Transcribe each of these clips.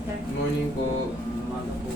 Good morning po. Umaga po.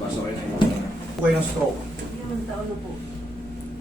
Pasok kayo na yun. Okay ng stroke. Limang taon na po.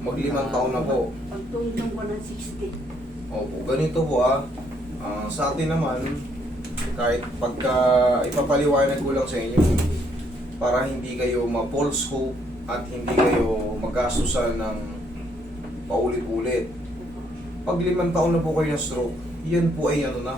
Maglimang taon na po. Pagtulong ko ng 60. Opo, ganito po ah. Ah, sa atin naman, kahit pagka ipapaliwanag ko lang sa inyo, para hindi kayo ma-false hope at hindi kayo magastusan ng paulit-ulit. Pag limang taon na po kayo na stroke, yan po ay ano na,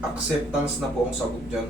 acceptance na po ang sagot dyan.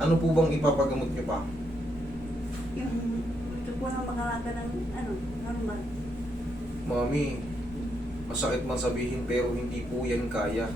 Ano po bang ipapagamot nyo pa? Yung gusto ko na makalaka ng ano, normal. Mami, masakit man sabihin pero hindi po yan kaya.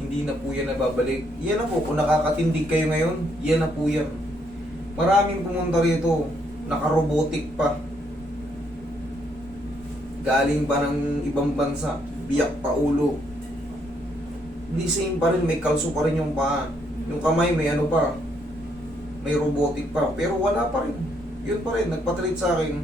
Hindi na po yan nababalik. Yan na po, kung nakakatindig kayo ngayon, yan na po yan. Maraming pumunta rito, nakarobotic pa. Galing pa ng ibang bansa, biyak pa ulo. Di same pa rin, may kalso pa rin yung paa. Yung kamay may ano pa, may robotic pa. Pero wala pa rin. Yun pa rin, nagpatreat sa akin.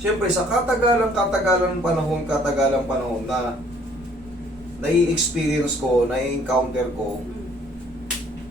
Siyempre, sa katagalang katagalang panahon, katagalang panahon na nai-experience ko, nai-encounter ko,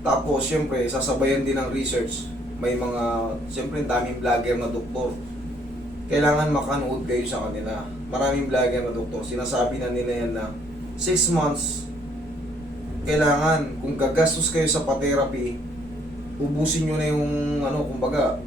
tapos siyempre, sasabayan din ng research. May mga, siyempre, daming vlogger na doktor. Kailangan makanood kayo sa kanila. Maraming vlogger na doktor. Sinasabi na nila yan na 6 months, kailangan, kung gagastos kayo sa pa-therapy, ubusin nyo na yung, ano, kumbaga,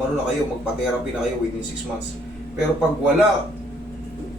ano na kayo, magpa-therapy na kayo within 6 months. Pero pag wala,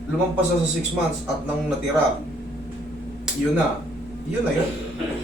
lumampas na sa 6 months at nang natira, yun na. Yun na yun.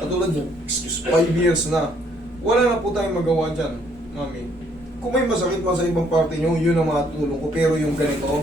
Katulad yun, excuse, 5 years na. Wala na po tayong magawa dyan, mami. Kung may masakit man sa ibang parte nyo, yun ang matulong ko. Pero yung ganito,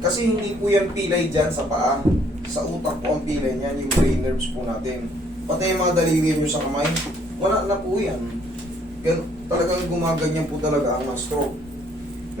kasi hindi po yan pilay dyan sa paa. Sa utak po ang pilay niyan, yung brain nerves po natin. Pati yung mga daliri nyo sa kamay, wala na po yan. Gan talagang gumaganyan po talaga ang stroke.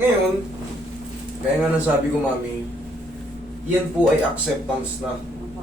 Ngayon, kaya nga nasabi ko mami, yan po ay acceptance na.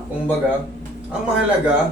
Kumbaga, ang mahalaga,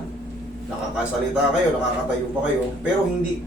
nakakasalita kayo, nakakatayo pa kayo, pero hindi.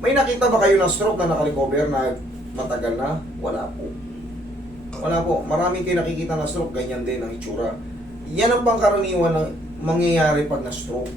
May nakita ba kayo ng stroke na nakarecover na matagal na? Wala po. Wala po. Marami kayo nakikita na stroke, ganyan din ang itsura. Yan ang pangkaraniwan ng mangyayari pag na-stroke.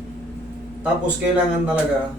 Tapos kailangan talaga,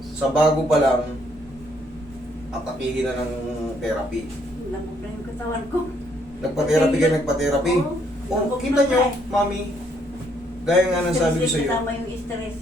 sa bago pa lang, atakihin na ng therapy. Lamog na yung katawan ko. Nagpa-therapy kayo, nagpa-therapy. Oo. Oh, Lamog kita na nyo, mami, gaya nga ng sabi ko sa iyo, Kasama yung stress.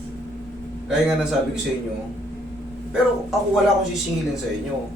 gaya nga ng sabi ko sa inyo, pero ako wala akong sisingilin sa inyo.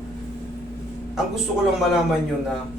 Ang gusto ko lang malaman nyo na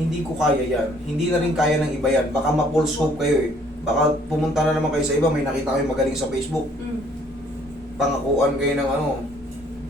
hindi ko kaya yan. Hindi na rin kaya ng iba yan. Baka ma-false hope kayo eh. Baka pumunta na naman kayo sa iba, may nakita kayo magaling sa Facebook. Hmm. Pangakuan kayo ng ano.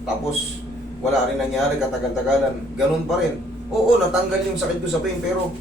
Tapos, wala rin nangyari katagal-tagalan. Ganun pa rin. Oo, natanggal yung sakit ko sa pain, pero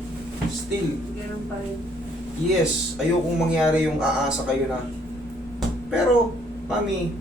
still, Ganun pa rin. Yes, ayokong mangyari yung aasa kayo na. Pero, mami,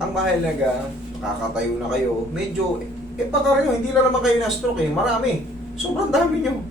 ang mahalaga, makakatayo na kayo, medyo, eh baka rin, hindi na naman kayo na-stroke eh, marami. Sobrang dami nyo.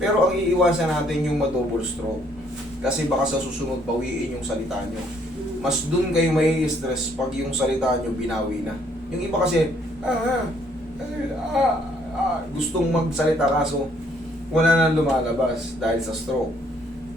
Pero ang iiwasan natin yung ma-double stroke. Kasi baka sa susunod, bawiin yung salita nyo. Mas dun kayo may stress pag yung salita nyo binawi na. Yung iba kasi, ah, ah, ah, ah, gustong magsalita kaso wala na lumalabas dahil sa stroke.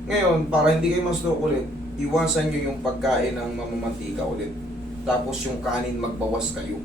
Ngayon, para hindi kayo ma-stroke ulit, iwasan nyo yung pagkain ng mamamantika ulit. Tapos yung kanin magbawas kayo.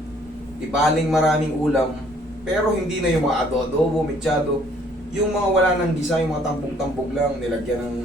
Ibaling maraming ulam, pero hindi na yung mga adobo, mechado. Yung mga wala ng gisa, yung mga tambog-tambog lang, nilagyan ng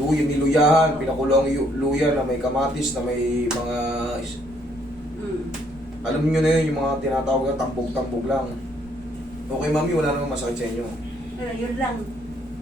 luya, niluyahan, pinakulong luya na may kamatis, na may mga... Hmm. Alam nyo na yun, yung mga tinatawag na tambog-tambog lang. Okay, mami, wala namang masakit sa inyo. Pero yun lang.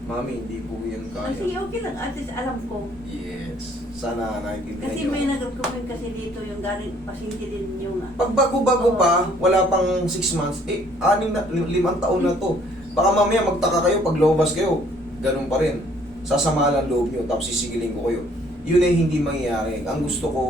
Mami, hindi po yan Kasi kaya. okay lang. At least alam ko. Yes. Sana naintindihan Kasi may nag-comment kasi dito yung galing pasyente din yung nga. Pag bago-bago pa, wala pang 6 months, eh, anim na, lim- limang taon na to. Baka mamaya magtaka kayo, pag lumabas kayo, ganun pa rin. Sasama lang loob nyo, tapos sisigilin ko kayo. Yun ay hindi mangyayari. Ang gusto ko,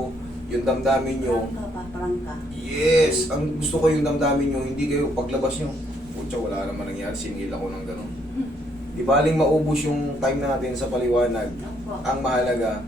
yung damdamin nyo, Parang ka pa, parang ka. yes, ang gusto ko yung damdamin nyo, hindi kayo paglabas nyo, putya, wala naman nangyari, singil ako ng ganun. Di baling maubos yung time natin sa paliwanag. Opo. Ang mahalaga,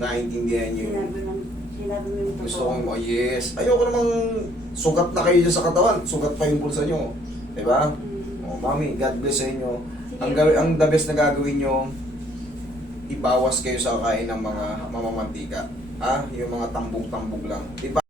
naintindihan nyo yung Sinabi ng sinabi mo yung Gusto totoo. ko yes. Ayoko namang sugat na kayo dyan sa katawan. Sugat pa yung pulsa nyo. Diba? Hmm. Oh, mami, God bless sa inyo. Sige. Ang, gawin, ang the best na gagawin nyo, ibawas kayo sa kain ng mga mamamantika. Ha? Yung mga tambog-tambog lang. Di ba?